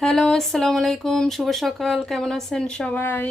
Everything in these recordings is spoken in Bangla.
হ্যালো, আসসালামু আলাইকুম, শুভ সকাল, কেমন আছেন সবাই?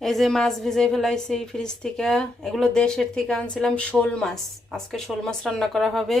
এই যে মাছ ভিজে ফেলাইছি ফ্রিজ থেকে, এগুলো দেশের থেকে আনছিলাম শোল মাছ। আজকে শোল মাছ রান্না করা হবে,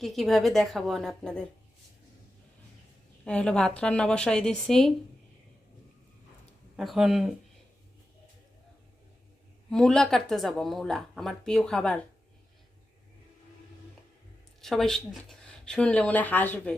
কি কীভাবে দেখাবো আমি আপনাদের? এই হলো ভাত রান্না বসাই দিছি। এখন মূলা কাটতে যাব, মূলা, আমার প্রিয় খাবার। সবাই শুনলে মনে হাসবে।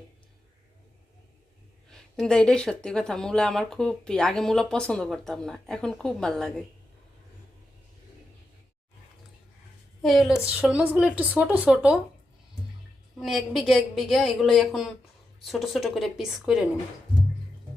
কিন্তু এটাই সত্যি কথা, মূলা আমার খুব আগে মূলা পছন্দ করতাম না, এখন খুব ভালো লাগে। এই হলো শোল মাছগুলো একটু ছোট ছোট মানে এক বিঘা এক বিঘা এগুলো এখন ছোট ছোট করে পিস করে নিন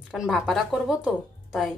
কারণ ভাপারা করব তো, তাই।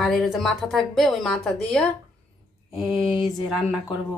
আর এর যে মাথা থাকবে, ওই মাথা দিয়া এই যে রান্না করব।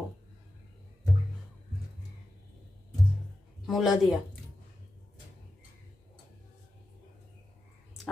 মূলা দিয়া।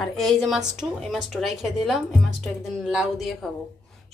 আর এই যে মাছটু, এই মাছটু রাইখে দিলাম, এই মাছটা একদিন লাউ দিয়ে খাব।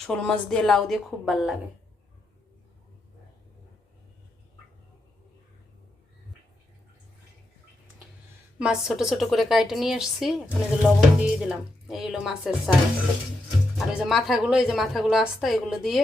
শোল মাছ দিয়ে লাউ দিয়ে খুব ভালো লাগে। মাছ ছোট ছোট করে কাইটে নিয়ে এসছি এখন যে লবণ দিয়ে দিলাম, এই হলো মাছের চাল। আর ওই যে মাথাগুলো, এই যে মাথাগুলো আস্তা, এগুলো দিয়ে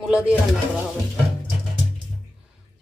মূলা দিয়ে রান্না করা হবে।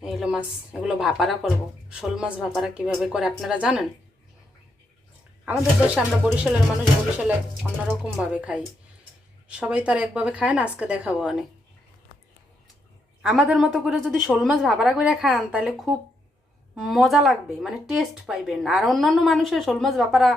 এই হলো মাছ, এগুলো ভাপারা করব। শোল মাছ ভাপারা কীভাবে করে, আপনারা জানেন? আমাদের দেশে আমরা বরিশালের মানুষ, বরিশালে অন্যরকমভাবে খাই। সবাই তার একভাবে খায় না, আজকে দেখাবো অনেক। আমাদের মতো করে যদি শোল মাছ ভাপারা করে খান, তাহলে খুব মজা লাগবে মানে টেস্ট পাইবেন আর অন্যান্য মানুষের শোল মাছ ভাপারা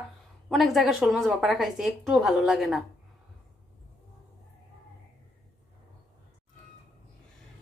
অনেক জায়গায় শোল মাছ ভাপারা খাইছে, একটুও ভালো লাগে না।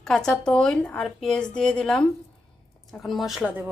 কাঁচা তৈল আর পেঁয়াজ দিয়ে দিলাম। এখন মশলা দেব।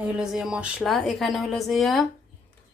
এই হলো যে মশলা, এখানে হলো যে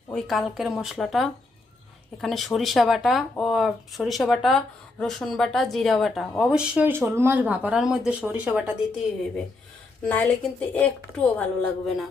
ওই কালকের মশলাটা, এখানে সরিষা বাটা ও সরিষা বাটা, রসুন বাটা, জিরা বাটা। অবশ্যই শোল মাছ ভাপারার মধ্যে সরিষা বাটা দিতেই হইবে। নাইলে কিন্তু একটুও ভালো লাগবে না।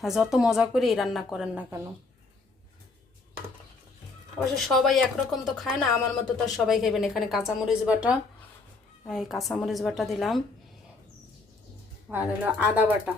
হ্যাঁ যত মজা করেই রান্না করেন না কেন। অবশ্য সবাই একরকম তো খায় না, আমার মতো তো সবাই খাইবেন এখানে কাঁচামরিচ বাটা, এই কাঁচামরিচ বাটা দিলাম। আর হলো আদা বাটা।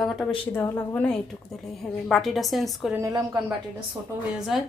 আদা বাটা বেশি দেওয়া লাগবে না, এইটুকু দিলেই হবে। বাটিটা চেঞ্জ করে নিলাম, কারণ বাটিটা ছোট হয়ে যায়।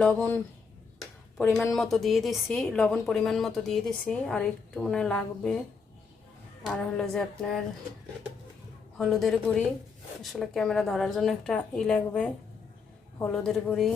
লবণ পরিমাণ মতো দিয়ে দিছি, লবণ পরিমাণ মতো দিয়ে দিছি, আর একটু মনে লাগবে। আর হলো যে আপনার হলুদের গুঁড়ি, আসলে ক্যামেরা ধরার জন্য একটা ই লাগবে। হলুদের গুঁড়ি,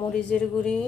মরিচের গুঁড়ি,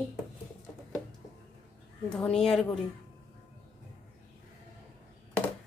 ধনিয়ার গুঁড়ি।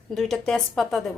দুইটা তেজপাতা দেব।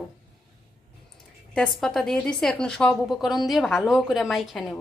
তেজপাতা দিয়ে দিছি, এখন সব উপকরণ দিয়ে ভালো করে মাইখা নেব।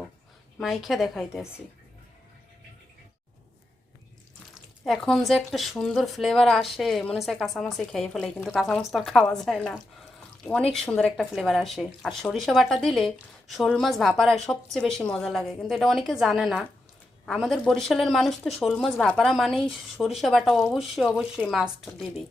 মাইখা দেখাইতেছি। এখন যে একটা সুন্দর ফ্লেভার আসে, মনে হয় কাঁচা মাছে খেয়ে ফেলে, কিন্তু কাঁচা মাছ তো খাওয়া যায় না। অনেক সুন্দর একটা ফ্লেভার আসে। আর সরিষা বাটা দিলে শোল মাছ ভাপারায় সবচেয়ে বেশি মজা লাগে, কিন্তু এটা অনেকে জানে না। আমাদের বরিশালের মানুষ তো শোল মাছ ভাপারা মানেই সরিষা বাটা অবশ্যই অবশ্যই মাছটা দিবি।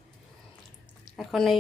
এখন এই,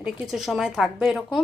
এটা কিছু সময় থাকবে এরকম।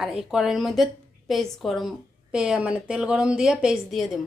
আর এই কড়াইয়ের মধ্যে পেঁয়াজ গরম মানে তেল গরম দিয়ে পেঁয়াজ দিয়ে দেব।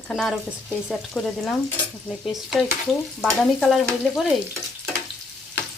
এখানে আরও কিছু পেস্ট অ্যাড করে দিলাম। আপনি পেস্টটা একটু বাদামি কালার হইলে পরেই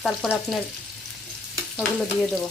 তারপর আপনার ওগুলো দিয়ে দেবো।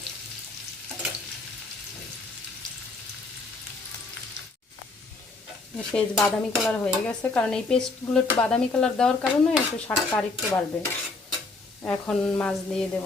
পেস্ট বাদামি কালার হয়ে গেছে। কারণ এই পেস্টগুলো একটু বাদামি কালার দেওয়ার কারণে একটু স্বাদটা আর একটু বাড়বে। এখন মাছ দিয়ে দেব।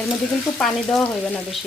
এর মধ্যে কিন্তু পানি দেওয়া হইবে না বেশি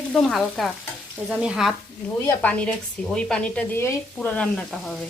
একদম হালকা। ওই যে আমি হাত ধুইয়া পানি রাখছি, ওই পানিটা দিয়েই পুরো রান্নাটা হবে।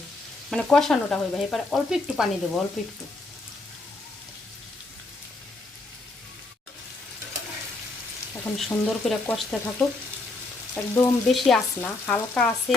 মানে কষানোটা হইবে এবারে অল্প একটু পানি দেবো, অল্প একটু। এখন সুন্দর করে কষতে থাকুক। একদম বেশি আস না, হালকা আসে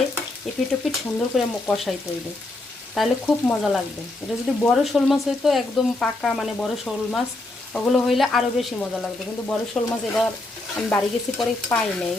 এপিট ওপিট সুন্দর করে কষাই হইবে। তাহলে খুব মজা লাগবে। এটা যদি বড় শোল মাছ হইতো, একদম পাকা মানে বড় শোল মাছ, ওগুলো হইলে আরও বেশি মজা লাগবে কিন্তু বড় শোল মাছ এবার আমি বাড়ি গেছি পরে পাই নেই।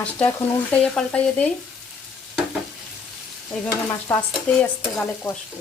মাছটা এখন উল্টাইয়া পাল্টাইয়া দেই। এইভাবে মাছটা আস্তে আস্তে গালে কষবে।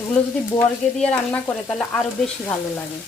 এগুলো যদি বর্গে দিয়ে রান্না করে, তাহলে আরও বেশি ভালো লাগে।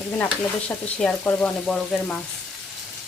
একদিন আপনাদের সাথে শেয়ার করব অনেক বরফের মাছ।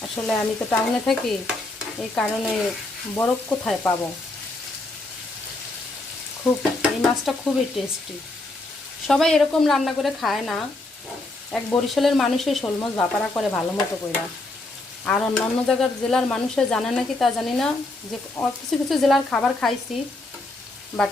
আসলে আমি তো টাউনে থাকি, এই কারণে বরফ কোথায় পাবো? খুব, এই মাছটা খুবই টেস্টি সবাই এরকম রান্না করে খায় না। এক বরিশালের মানুষই শোল মাছ ভাপারা করে ভালো মতো কইরা। আর অন্য অন্য জায়গার জেলার মানুষে জানে নাকি তা জানি না, যে কিছু কিছু জেলার খাবার খাইছি বাট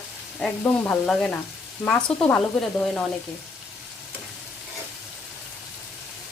একদম ভালো লাগে না। মাছও তো ভালো করে ধোয় না অনেকে।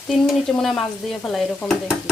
তিন মিনিটে মনে হয় মাছ দিয়ে ফেলা, এরকম দেখি।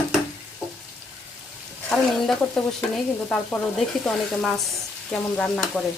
আর নিন্দা করতে বসি নেই, কিন্তু তারপরও দেখি তো অনেকে মাছ কেমন রান্না করে।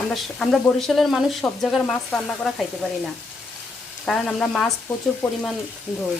আমরা আমরা বরিশালের মানুষ সব জায়গার মাছ রান্না করা খাইতে পারি না। কারণ আমরা মাছ প্রচুর পরিমাণ ধুই।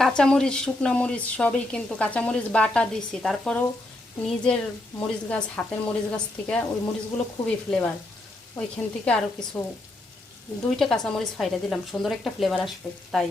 কাঁচামরিচ, শুকনা মরিচ সবই কিন্তু কাঁচামরিচ বাটা দিছি। তারপরেও নিজের মরিচ গাছ, হাতের মরিচ গাছ থেকে ওই মরিচগুলো খুবই ফ্লেভার ওইখান থেকে আরও কিছু, দুইটা কাঁচামরিচ ফাইটা দিলাম, সুন্দর একটা ফ্লেভার আসবে, তাই।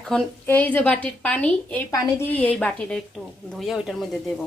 এখন এই যে বাটির পানি, এই পানি দিয়ে এই বাটিটা একটু ধুয়ে ওইটার মধ্যে দেব,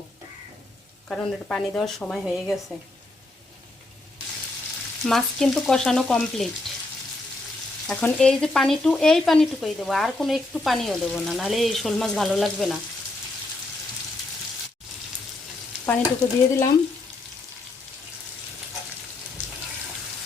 কারণ এটা পানি দেওয়ার সময় হয়ে গেছে। মাছ কিন্তু কষানো কমপ্লিট এখন এই যে পানিটু, এই পানিটুকুই দেবো, আর কোনো একটু পানিও দেবো না, নাহলে এই শোল মাছ ভালো লাগবে না। পানিটুকু দিয়ে দিলাম।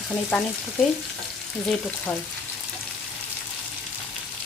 এখন এই পানিটুকুই যেটুক হয়।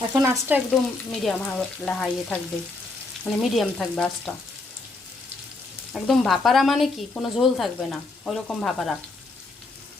এখন আঁচটা একদম মিডিয়াম হাইয়ে থাকবে। মানে মিডিয়াম থাকবে আঁচটা। একদম ভাপারা মানে কি? কোনো ঝোল থাকবে না। ওই রকম ভাপারা।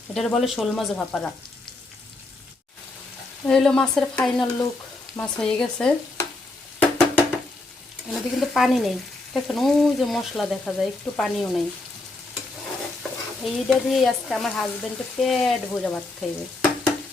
এটার বলে শোল মাছ ভাপারা। এই হলো মাছের ফাইনাল লুক মাছ হয়ে গেছে। মধ্যে কিন্তু পানি নেই। দেখেন ওই যে মশলা দেখা যায়, একটু পানিও নেই। এইটা দিয়ে আজকে আমার হাজব্যান্ডে পেট ভরে ভাত খাইবে।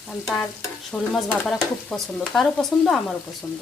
কারণ তার শোল মাছ ভাপারা খুব পছন্দ। তারও পছন্দ, আমারও পছন্দ।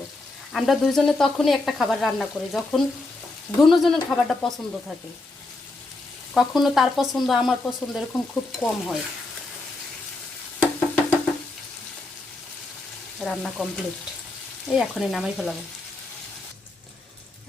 আমরা দুইজনে তখনই একটা খাবার রান্না করি, যখন দুজনের খাবারটা পছন্দ থাকে। কখনো তার পছন্দ, আমার পছন্দ এরকম খুব কম হয়। রান্না কমপ্লিট এই এখনই নামাই ফেলাবো।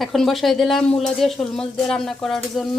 এখন বসাই দিলাম মূলা দিয়ে শোল দিয়ে রান্না করার জন্য।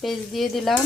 পেস্ট দিয়ে দিলাম।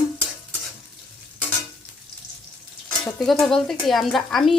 সত্যি কথা বলতে কি, আমরা, আমি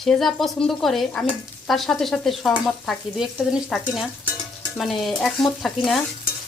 সে যা পছন্দ করে, আমি তার সাথে সাথে সহমত থাকি। দু একটা জিনিস থাকি না মানে একমত থাকি না।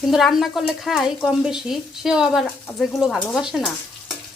কিন্তু রান্না করলে খাই কম বেশি, সেও আবার যেগুলো ভালোবাসে না,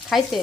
খাইতে,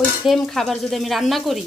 ওই সেম খাবার যদি আমি রান্না করি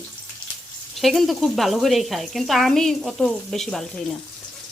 সে কিন্তু খুব ভালো করেই খায়, কিন্তু আমি অত বেশি ভালো খাই না।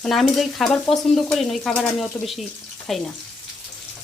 মানে আমি যে খাবার পছন্দ করি না, ওই খাবার আমি অত বেশি খাই না।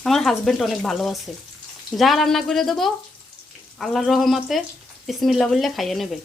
আমার হাজব্যান্ড অনেক ভালো আছে। যা রান্না করে দেবো, আল্লাহর রহমতে বিসমিল্লা বললে খাইয়ে নেবে।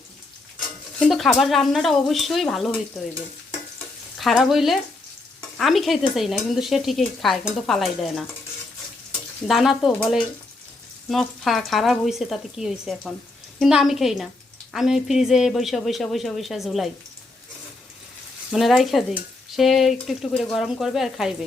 কিন্তু খাবার রান্নাটা অবশ্যই ভালো হইতে হইবে। খারাপ হইলে আমি খাইতে চাই না, কিন্তু সে ঠিকই খায়, কিন্তু ফালাই দেয় না। দানা তো বলে ন খারাপ হয়েছে তাতে কি হয়েছে এখন? কিন্তু আমি খাই না। আমি ওই ফ্রিজে বৈশা বৈশা বৈশা বৈশা ঝুলাই। মানে রাইখা দিই। সে একটু একটু করে গরম করবে আর খাইবে।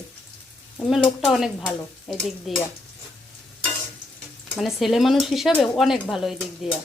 এমনি লোকটা অনেক ভালো এই দিক দিয়া। মানে ছেলে মানুষ হিসাবে অনেক ভালো এই দিক দিয়া।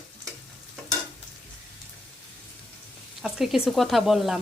আজকে কিছু কথা বললাম।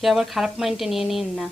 কে আবার খারাপ মাইন্ডে নিয়ে নিন না।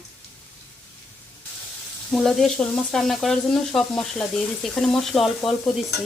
মূলা দিয়ে শোল মাছ রান্না করার জন্য সব মশলা দিয়ে দিচ্ছি এখানে মশলা অল্প অল্প দিচ্ছি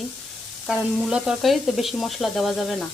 কারণ মূলা তরকারিতে বেশি মশলা দেওয়া যাবে না।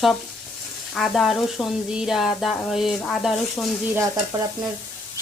সব আদা, রসুন, জিরা, আদা আদা, রসুন, জিরা, তারপর আপনার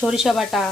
সরিষা বাটা।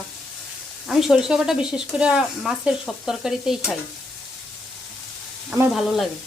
আমি সরিষা বাটা বিশেষ করে মাছের সব তরকারিতেই খাই। আমার ভালো লাগে।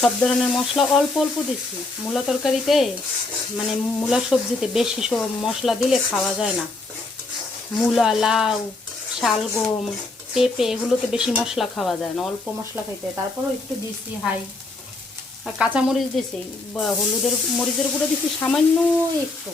সব ধরনের মশলা অল্প অল্প দিচ্ছি। মূলা তরকারিতে মানে মূলা সবজিতে বেশি সব মশলা দিলে খাওয়া যায় না। মূলা, লাউ, শালগম পেঁপে, এগুলোতে বেশি মশলা খাওয়া যায় না, অল্প মশলা খাইতে হয়। তারপরেও একটু দিচ্ছি হাই। আর কাঁচামরিচ দিছি হলুদের, মরিচের গুঁড়ো দিচ্ছি সামান্য একটু।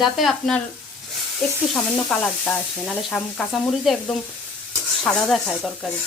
যাতে আপনার একটু সামান্য কালারটা আসে, নাহলে কাঁচামরিচে একদম সাদা দেখায় তরকারি।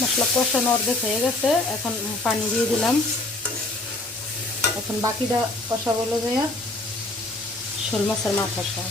মশলা কষানো অর্ধেক হয়ে গেছে, এখন পানি দিয়ে দিলাম। এখন বাকিটা কষা বলো ভাইয়া। শোল মাছের মাথা সহ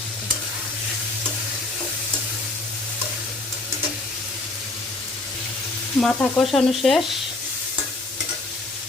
মাথা কষানো শেষ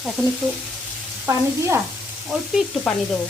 এখন একটু পানি দিয়া অল্প একটু পানি দেবো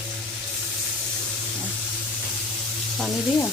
পানি দিয়া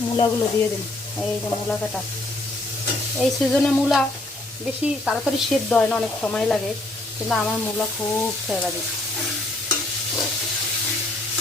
মূলাগুলো দিয়ে দিন এই যে মূলা কাটা এই সিজনে মূলা বেশি তাড়াতাড়ি সেদ্ধ হয় না অনেক সময় লাগে কিন্তু আমার মূলা খুব ফেভারিট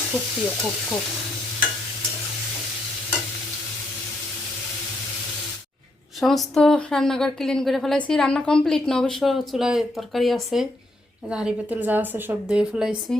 খুব প্রিয়, খুব খুব। সমস্ত রান্নাঘর ক্লিন করে ফেলাইছি। রান্না কমপ্লিট না, অবশ্য চুলায় তরকারি আছে। হাঁড়ি পেতেল যা আছে সব ধুয়ে ফেলাইছি।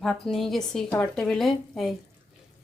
ভাত নিয়ে গেছি খাবার টেবিলে। এই,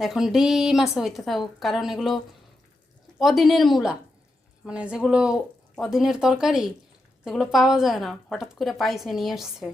এখন ডিম আছে হইতে থাকুক, কারণ এগুলো অদিনের মূলা। মানে যেগুলো অদিনের তরকারি, যেগুলো পাওয়া যায় না, হঠাৎ করে পাইছে, নিয়ে আসছে।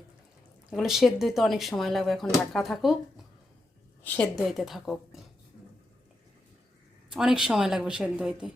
এগুলো সেদ্ধ হইতে অনেক সময় লাগবে। এখন ঢাকা থাকুক, সেদ্ধ হইতে থাকুক। অনেক সময় লাগবে সেদ্ধ হইতে।